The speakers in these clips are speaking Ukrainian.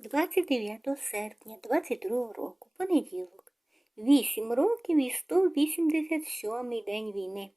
29 серпня 22 року, понеділок, 8 років і 187 день війни.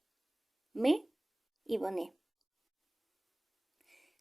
Ми і вони.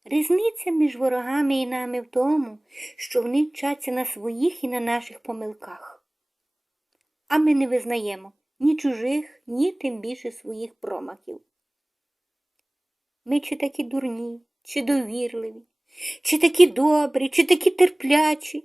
Різниця між ворогами і нами в тому, що вони вчаться на своїх і на наших помилках. А ми не визнаємо ні чужих, ні тим більше своїх промахів. Ми чи такі дурні, чи довірливі, чи такі добрі, чи такі терплячі.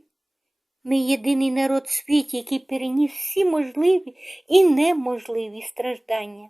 Ми єдиний народ в світі, який переніс всі можливі і неможливі страждання.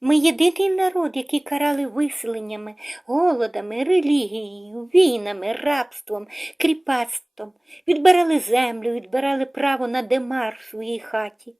Ми єдиний народ, який карали виселеннями, голодами, релігією, війнами, рабством, кріпацтвом, відбирали землю, відбирали право на демар в своїй хаті.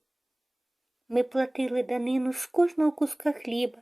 Ми платили данину з кожного куска хліба,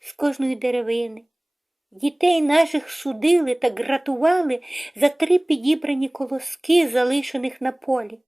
з кожної деревини. Дітей наших судили та гратували за три підібрані колоски, залишених на полі.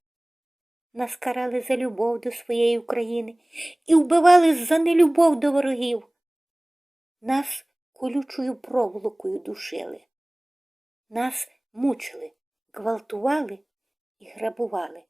Нас карали за любов до своєї України і вбивали за нелюбов до ворогів. Нас колючою проволокою душили. Нас мучили, гвалтували і грабували.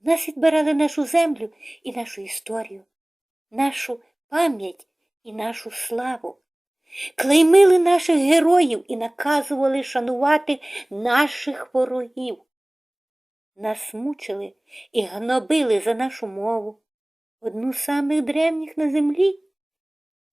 Нас відбирали нашу землю і нашу історію, нашу пам'ять і нашу славу. Клеймили наших героїв і наказували шанувати наших ворогів. Нас мучили і гнобили за нашу мову, одну з самих древніх на землі,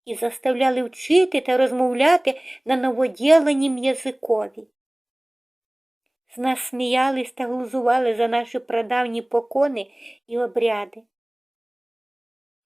і заставляли вчити та розмовляти на новоділенім язикові. З нас сміялись та глузували за наші прадавні покони і обряди.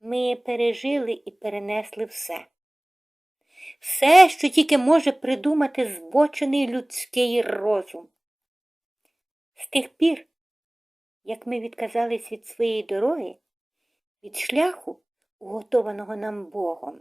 Ми пережили і перенесли все. Все, що тільки може придумати збочений людський розум. З тих пір, як ми відказались від своєї дороги, від шляху, уготованого нам Богом,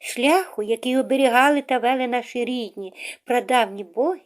шляху, який оберігали та вели наші рідні, прадавні боги,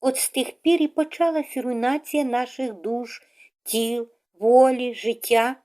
от з тих пір і почалась руйнація наших душ, тіл, волі, життя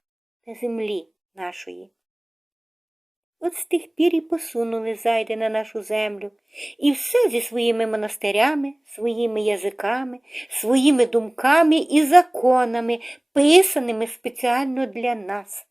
та землі нашої. От з тих пір і посунули зайди на нашу землю, і все зі своїми монастирями, своїми язиками, своїми думками і законами, писаними спеціально для нас.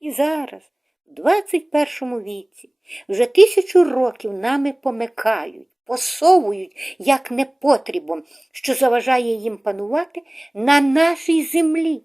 І зараз, в 21 віці, вже тисячу років нами помикають, посовують, як непотрібом, що заважає їм панувати на нашій землі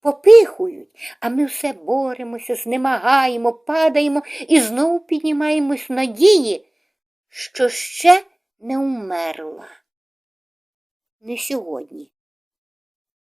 попихують, а ми все боремося, знемагаємо, падаємо і знову піднімаємось надії, що ще не умерла. Не сьогодні.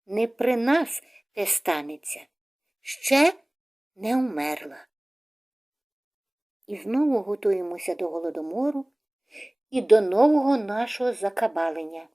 Не при нас те станеться, ще не умерла. І знову готуємося до голодомору і до нового нашого закабалення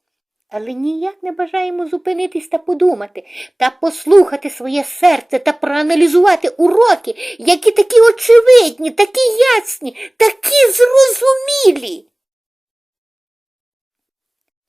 але ніяк не бажаємо зупинитись та подумати, та послухати своє серце та проаналізувати уроки, які такі очевидні, такі ясні, такі зрозумілі.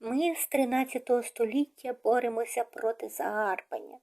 Ми з 13 століття боремося проти загарбання.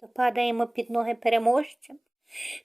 То падаємо під ноги переможцям,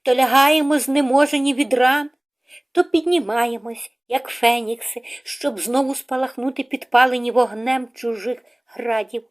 то лягаємо знеможені від ран, то піднімаємось, як фенікси, щоб знову спалахнути підпалені вогнем чужих градів.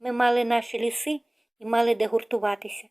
Ми мали наші ліси і мали де гуртуватися,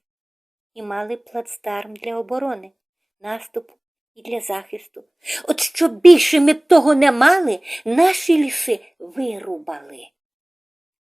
і мали плацдарм для оборони, наступу і для захисту. От що більше ми б того не мали, наші ліси вирубали,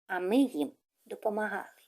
а ми їм допомагали.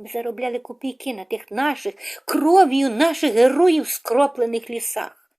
Ми заробляли копійки на тих наших кров'ю наших героїв скроплених лісах.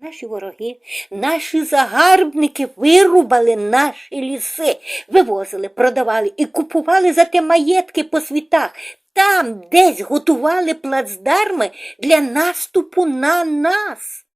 Наші вороги, наші загарбники вирубали наші ліси, вивозили, продавали і купували за те маєтки по світах. Там десь готували плацдарми для наступу на нас.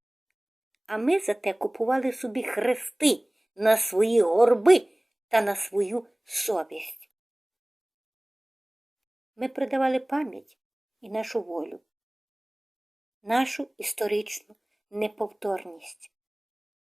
А ми зате купували собі хрести на свої горби та на свою совість. Ми продавали пам'ять і нашу волю, нашу історичну неповторність.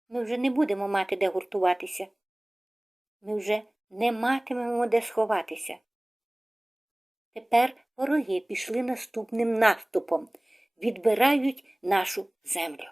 Ми вже не будемо мати де гуртуватися. Ми вже не матимемо де сховатися. Тепер вороги пішли наступним наступом, відбирають нашу землю.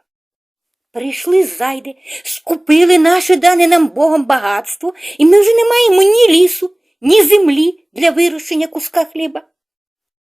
Прийшли зайди, скупили наше дане нам Богом багатство, і ми вже не маємо ні лісу, ні землі для вирощення куска хліба.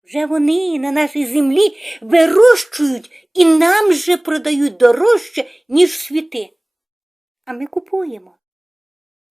Вже вони на нашій землі вирощують і нам же продають дорожче, ніж світи. А ми купуємо,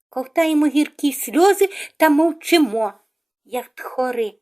ковтаємо гіркі сльози та мовчимо, як тхори.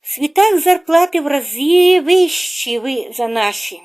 В світах зарплати в рази вищі ви за наші.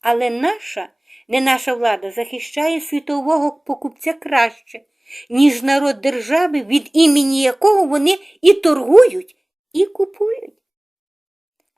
Але наша, не наша влада, захищає світового покупця краще, ніж народ держави, від імені якого вони і торгують, і купують.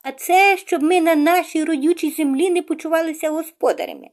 А це, щоб ми на нашій родючій землі не почувалися господарями,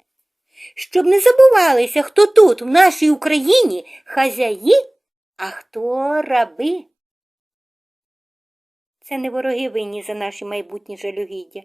щоб не забувалися, хто тут, в нашій Україні, хазяї, а хто раби. Це не вороги винні за наші майбутні жалюгіддя.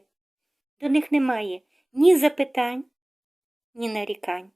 До них немає ні запитань, ні нарікань.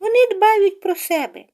Вони дбають про себе.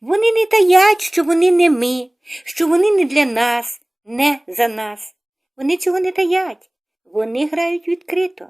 Вони не таять, що вони не ми, що вони не для нас, не за нас. Вони цього не таять. Вони грають відкрито.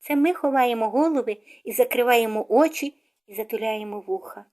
Це ми ховаємо голови і закриваємо очі і затуляємо вуха.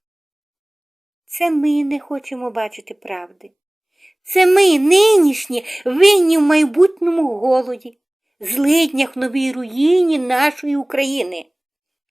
Це ми не хочемо бачити правди. Це ми, нинішні, винні в майбутньому голоді, злиднях новій руїні нашої України.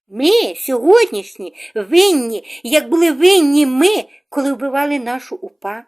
Ми, сьогоднішні, винні, як були винні ми, коли вбивали нашу упа.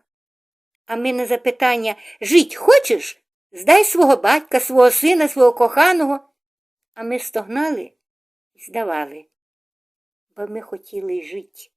А ми на запитання жить хочеш? Здай свого батька, свого сина, свого коханого. А ми стогнали і здавали, бо ми хотіли жити.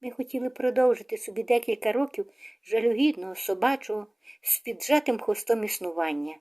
Ми хотіли продовжити собі декілька років жалюгідного, собачого, з піджатим хвостом існування.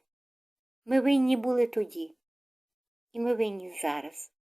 Ми винні були тоді, і ми винні зараз.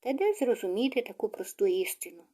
Та де зрозуміти таку просту істину?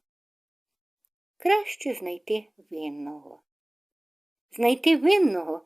Краще знайти винного. Знайти винного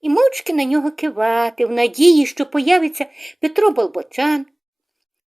і мовчки на нього кивати в надії, що появиться Петро Болбочан,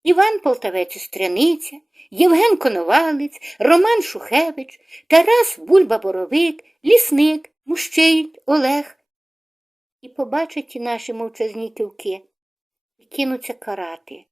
Іван Полтавець Стряниця, Євген Коновалець, Роман Шухевич, Тарас Бульба Боровик, Лісник, Мущей, Олег. І побачать ті наші мовчазні кивки і кинуться карати.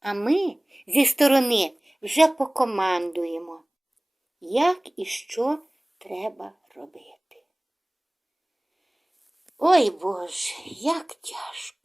А ми зі сторони вже покомандуємо, як і що треба робити. Ой Боже, як тяжко.